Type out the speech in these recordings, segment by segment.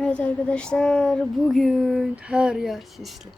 Evet arkadaşlar bugün her yer sisli.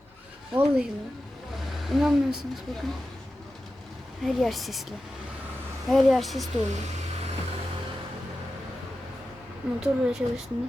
Vallahi lan. İnanmıyorsanız bakın. Her yer sisli. Her yer sis dolu. Motor böyle çalıştığında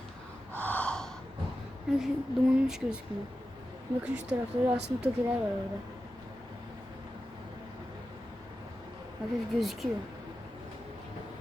Bakın duman hiç gözükmüyor. Bakın şu taraflarda aslında tokiler var orada. Hafif gözüküyor.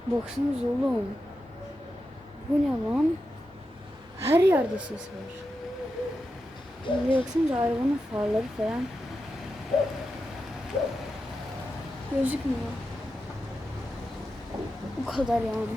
Baksanız oğlum. Bu ne lan? Her yerde ses var. Buraya baksanıza arabanın farları falan. Gözükmüyor. Bu kadar yani.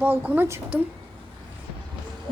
Balkona çıktım.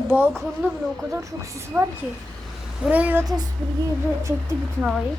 Balkonda bile o kadar çok sis var ki. Buraya zaten süpürgeyle çekti bütün havayı.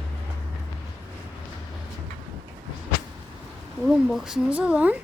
Oğlum baksanıza lan.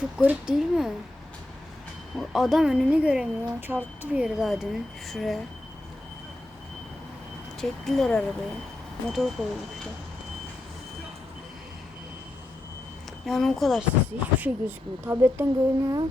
Çok garip değil mi? Adam önünü göremiyor. Çarptı bir yere daha demin. Şuraya. Çektiler arabayı. Motor koymuşlar. Yani o kadar sesi. Hiçbir şey gözükmüyor. Tabletten görünüyor.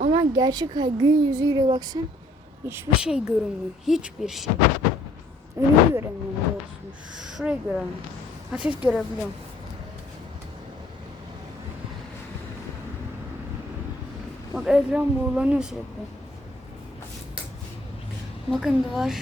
Ama gerçek gün yüzüyle baksan hiçbir şey görünmüyor. Hiçbir şey. Önümü göremiyorum doğrusu. Şurayı göremiyorum. Hafif görebiliyorum. Bak ekran buğulanıyor sürekli. Bakın duvar.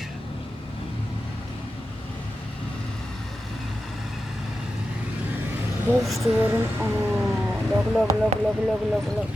Boş duvarın. Aa, log log log log log log.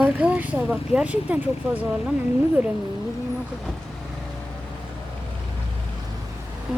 Arkadaşlar bak gerçekten çok fazla var lan. Önümü göremiyorum. Bilmiyorum o kadar.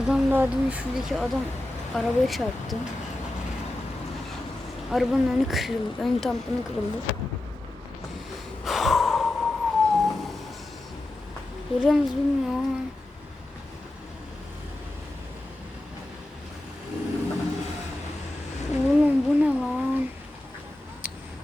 Adam daha demin şuradaki adam arabaya çarptı. Arabanın önü kırıldı. Ön tamponu kırıldı. Görüyor musunuz bilmiyorum. Oğlum bu ne lan?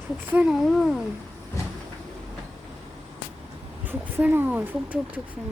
Çok fena oğlum. Çok fena. Çok çok çok fena.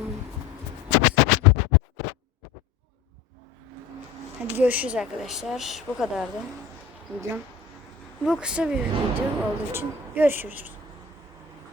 Hadi görüşürüz arkadaşlar. Bu kadardı videom. Bu kısa bir video olduğu için görüşürüz.